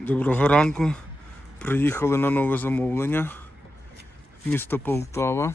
Доброго ранку. Приїхали на нове замовлення. Місто Полтава.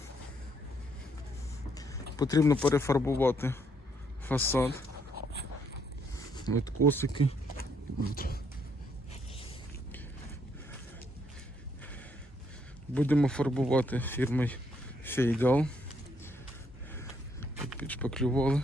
Потрібно перефарбувати фасад. От. Будемо фарбувати фірмою Фейдал. Підшпаклювали.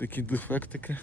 Такі дефектики.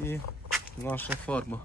І наша фарба.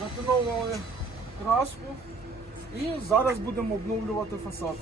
Затоновували краску і зараз будемо обновлювати фасад.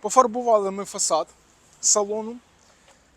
Пофарбували ми фасад салону.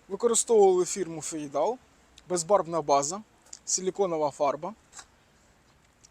Використовували фірму Феїдал, безбарвна база, силіконова фарба,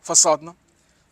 фасадна,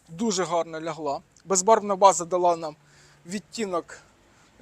дуже гарно лягла. Безбарвна база дала нам відтінок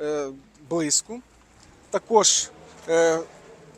е, блиску. Також е,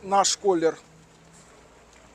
наш колір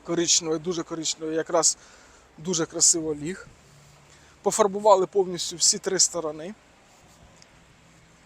коричневий, дуже коричневий, якраз дуже красиво ліг. Пофарбували повністю всі три сторони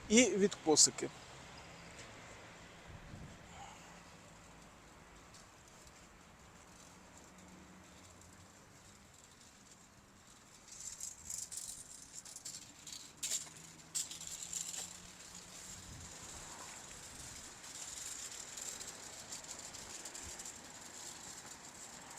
і відкосики.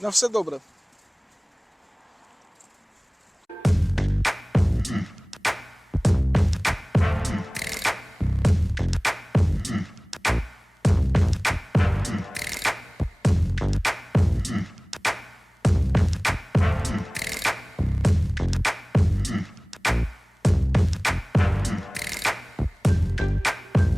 На все добре.